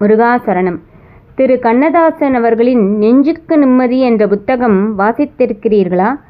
முருகாசரணம். திரு. கண்ணதாசன் அவர்களின் நெஞ்சுக்கு நிம்மதி என்ற புத்தகம் வாசித்திருக்கிறீர்களா?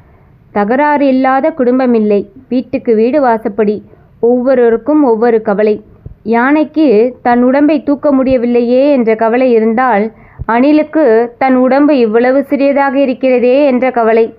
தகராறு இல்லாத குடும்பமில்லை. வீட்டுக்கு வீடு வாசப்படி. ஒவ்வொருவருக்கும் ஒவ்வொரு கவலை. யானைக்கு தன் உடம்பை தூக்க முடியவில்லையே என்ற கவலை இருந்தால் அணிலுக்கு தன் உடம்பு இவ்வளவு சிறியதாக இருக்கிறதே என்ற கவலை.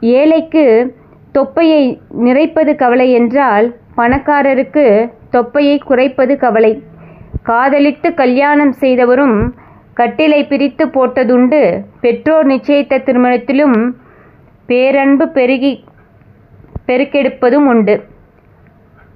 ஏழைக்கு தொப்பையை நிறைப்பது கவலை என்றால் பணக்காரருக்கு தொப்பையை குறைப்பது கவலை. காதலித்து கல்யாணம் செய்தவரும் கட்டிலை பிரித்து போட்டதுண்டு பெற்றோர் நிச்சயித்த திருமணத்திலும் பேரன்பு பெருகி பெருக்கெடுப்பதும் உண்டு.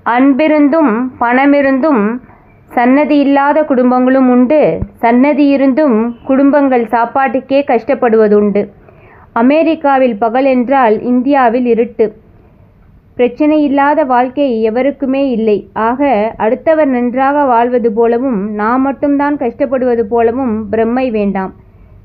அன்பிருந்தும் பணமிருந்தும் சன்னதி இல்லாத குடும்பங்களும் உண்டு. சன்னதி இருந்தும் குடும்பங்கள் சாப்பாட்டுக்கே கஷ்டப்படுவதுண்டு. அமெரிக்காவில் பகல் என்றால் இந்தியாவில் இருட்டு. பிரச்சனை இல்லாத வாழ்க்கை எவருக்குமே இல்லை. ஆக அடுத்தவர் நன்றாக வாழ்வது போலவும் நாம் மட்டும்தான் கஷ்டப்படுவது போலவும் பிரம்மை வேண்டாம்.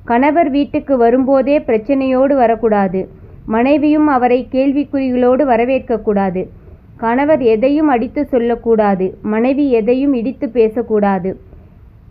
கணவர் வீட்டுக்கு வரும்போதே பிரச்சனையோடு வரக்கூடாது. மனைவியும் அவரை கேள்விக்குறிகளோடு வரவேற்கக்கூடாது. கணவர் எதையும் அடித்து சொல்லக்கூடாது. மனைவி எதையும் இடித்து பேசக்கூடாது.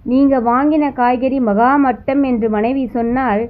நீங்கள் வாங்கின காய்கறி மகா மட்டம் என்று மனைவி சொன்னால்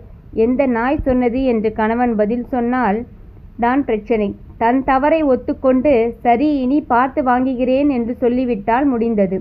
எந்த நாய் சொன்னது? என்று கணவன் பதில் சொன்னால் தான் பிரச்சனை. தன் தவறை ஒத்துக்கொண்டு சரி இனி பார்த்து வாங்குகிறேன் என்று சொல்லிவிட்டால் முடிந்தது.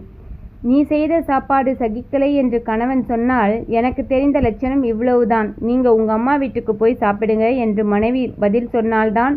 நீ செய்த சாப்பாடு சகிக்கலை என்று கணவன் சொன்னால் எனக்கு தெரிந்த லட்சணம் இவ்வளவுதான். நீங்கள் உங்கள் அம்மா வீட்டுக்கு போய் சாப்பிடுங்க என்று மனைவி பதில் சொன்னால்தான்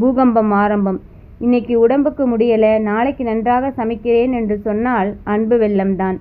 பூகம்பம் ஆரம்பம். இன்னைக்கு உடம்புக்கு முடியலை நாளைக்கு நன்றாக சமைக்கிறேன் என்று சொன்னால் அன்பு வெள்ளம்தான்.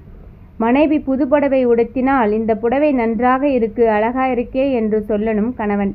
மனைவி புது புடவை உடுத்தினால் இந்த புடவை நன்றாக இருக்கு அழகா இருக்கே என்று சொல்லணும் கணவன்.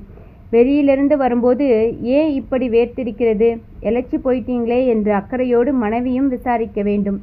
வெளியிலிருந்து வரும்போது ஏன் இப்படி வேர்த்திருக்கிறது? எழைச்சி போயிட்டீங்களே என்று அக்கறையோடு மனைவியும் விசாரிக்க வேண்டும்.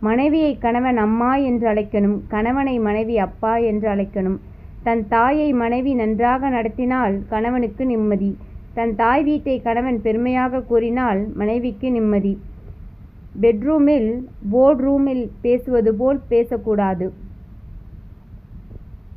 மனைவியை கணவன் அம்மா என்று அழைக்கணும் கணவனை மனைவி அப்பா என்று அழைக்கணும். தன் தாயை மனைவி நன்றாக நடத்தினால் கணவனுக்கு நிம்மதி. தன் தாய் வீட்டை கணவன் பெருமையாக கூறினால் மனைவிக்கு நிம்மதி. பெட்ரூமில் போர்ட் ரூமில் பேசுவது போல் பேசக்கூடாது.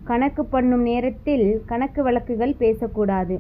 கணக்கு பண்ணும் நேரத்தில் கணக்கு வழக்குகள் பேசக்கூடாது.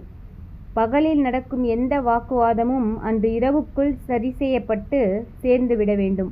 பகலில் நடக்கும் எந்த வாக்குவாதமும் அன்று இரவுக்குள் சரி செய்யப்பட்டு சேர்ந்துவிட வேண்டும்.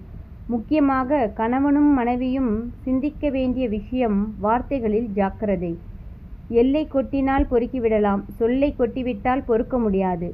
முக்கியமாக கணவனும் மனைவியும் சிந்திக்க வேண்டிய விஷயம் வார்த்தைகளில் ஜாக்கிரதை. எல்லை கொட்டினால் பொறுக்கிவிடலாம் சொல்லை கொட்டிவிட்டால் பொறுக்க முடியாது.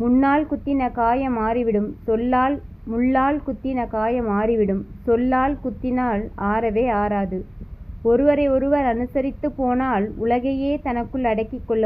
முன்னால் குத்தின காயம் மாறிவிடும் சொல்லால் முள்ளால் குத்தின காயம் மாறிவிடும் சொல்லால் குத்தினால் ஆறவே ஆறாது. ஒருவரை ஒருவர் அனுசரித்து போனால் உலகையே தனக்குள் அடக்கிக் கொள்ள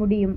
முடியும்.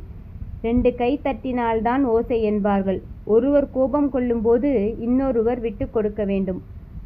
ரெண்டு கை தட்டினால்தான் ஓசை என்பார்கள். ஒருவர் கோபம் கொள்ளும்போது இன்னொருவர் விட்டு கொடுக்க வேண்டும்.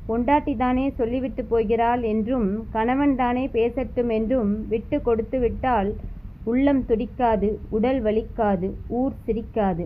பொண்டாட்டி தானே சொல்லிவிட்டு போகிறாள் என்றும் கணவன்தானே பேசட்டும் என்றும் விட்டு கொடுத்து விட்டால் உள்ளம் துடிக்காது உடல் வலிக்காது ஊர் சிரிக்காது.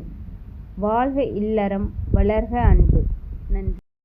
வாழ்க இல்லறம் வளர்க அன்பு. நன்றி.